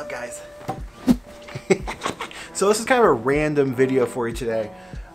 up guys? so this is kind of a random video for you today.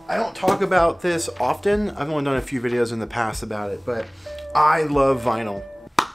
I don't talk about this often. I've only done a few videos in the past about it, but I love vinyl.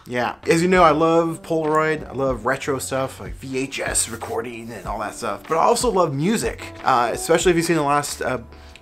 Yeah, as you know, I love Polaroid, I love retro stuff like VHS recording and all that stuff, but I also love music, uh, especially if you've seen the last uh,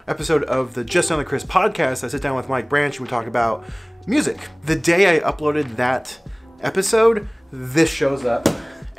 episode of the Just Another Chris podcast. I sit down with Mike Branch and we talk about music. The day I uploaded that episode, this shows up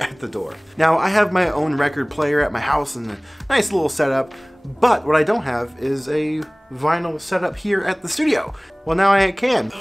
at the door. Now, I have my own record player at my house and a nice little setup, but what I don't have is a vinyl setup here at the studio. Well, now I can.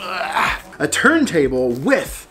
A turntable with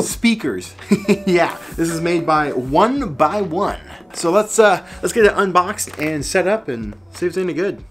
speakers. yeah, this is made by 1byone. So let's uh, let's get it unboxed and set up and see if it's any good.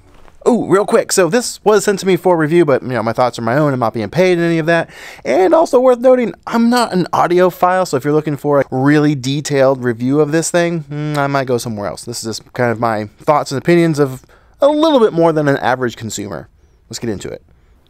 Oh, real quick. So this was sent to me for review, but you know my thoughts are my own. I'm not being paid in any of that. And also worth noting, I'm not an audiophile. So if you're looking for a really detailed review of this thing, mm, I might go somewhere else. This is just kind of my thoughts and opinions of a little bit more than an average consumer. Let's get into it.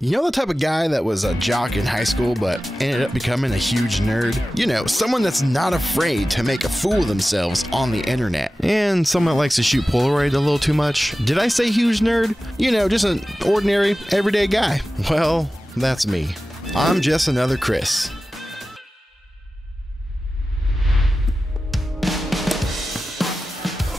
You know the type of guy that was a jock in high school but ended up becoming a huge nerd? You know, someone that's not afraid to make a fool of themselves on the internet. And someone that likes to shoot Polaroid a little too much. Did I say huge nerd? You know, just an ordinary, everyday guy. Well, that's me. I'm just another Chris.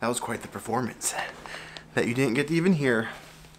That was quite the performance that you didn't get to even hear.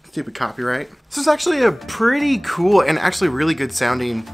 Stupid copyright. This is actually a pretty cool and actually really good sounding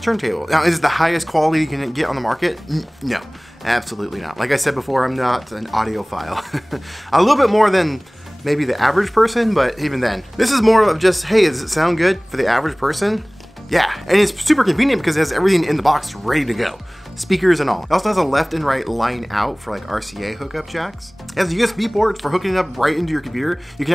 turntable. Now, is it the highest quality you can get on the market? No, absolutely not. Like I said before, I'm not an audiophile. a little bit more than maybe the average person, but even then. This is more of just, hey, does it sound good for the average person? Yeah, and it's super convenient because it has everything in the box ready to go. Speakers and all. It also has a left and right line out for like RCA hookup jacks. It has USB ports for hooking it up right into your computer. You can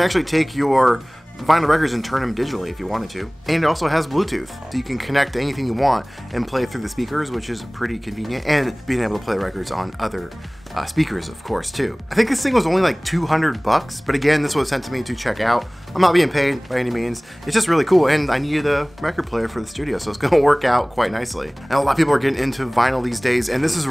actually take your vinyl records and turn them digitally if you wanted to. And it also has Bluetooth, so you can connect to anything you want and play through the speakers, which is pretty convenient, and being able to play records on other uh, speakers, of course, too. I think this thing was only like 200 bucks, but again, this was sent to me to check out. I'm not being paid by any means. It's just really cool, and I needed a record player for the studio, so it's gonna work out quite nicely. And a lot of people are getting into vinyl these days, and this is a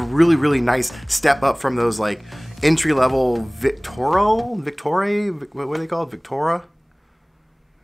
really, really nice step up from those like entry-level Victoral, Victoria, what are they called, Victora?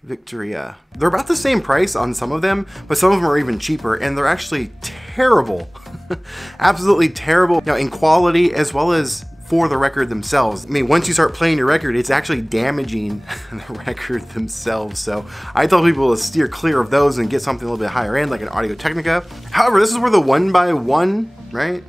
Victoria. They're about the same price on some of them, but some of them are even cheaper, and they're actually terrible. Absolutely terrible know, in quality as well as for the record themselves. I mean, once you start playing your record, it's actually damaging the record themselves. So I tell people to steer clear of those and get something a little bit higher end, like an Audio Technica. However, this is where the 1byone, right?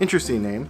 Interesting name.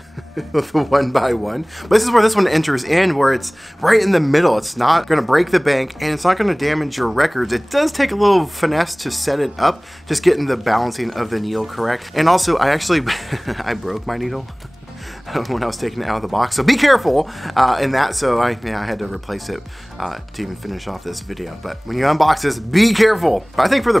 1byone. But this is where this one enters in, where it's right in the middle. It's not to break the bank and it's not to damage your records. It does take a little finesse to set it up, just getting the balancing of the needle correct. And also, I actually, I broke my needle. when I was taking it out of the box. So be careful uh, in that. So I, yeah, I had to replace it uh, to even finish off this video. But when you unbox this, be careful. But I think for the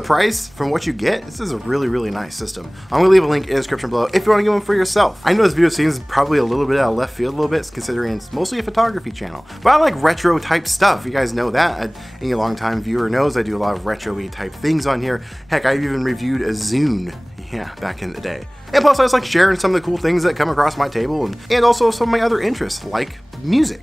price, from what you get, this is a really, really nice system. I'm gonna leave a link in the description below if you wanna get one for yourself. I know this video seems probably a little bit out of left field a little bit, considering it's mostly a photography channel. But I like retro type stuff. You guys know that. Any long-time viewer knows I do a lot of retro-y type things on here. Heck, I've even reviewed a Zune yeah, back in the day. And plus, I just like sharing some of the cool things that come across my table and, and also some of my other interests, like music.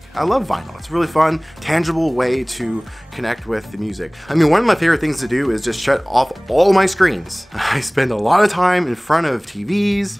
I love vinyl. It's a really fun, tangible way to connect with the music. I mean, one of my favorite things to do is just shut off all my screens. I spend a lot of time in front of TVs,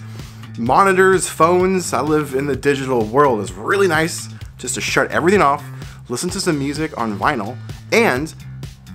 monitors, phones. I live in the digital world. It's really nice just to shut everything off, listen to some music on vinyl, and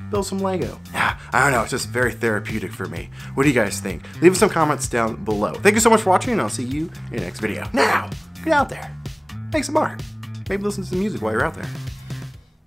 build some Lego. I don't know, it's just very therapeutic for me. What do you guys think? Leave us some comments down below. Thank you so much for watching, and I'll see you in the next video. Now, get out there, make some art. Maybe listen to some music while you're out there.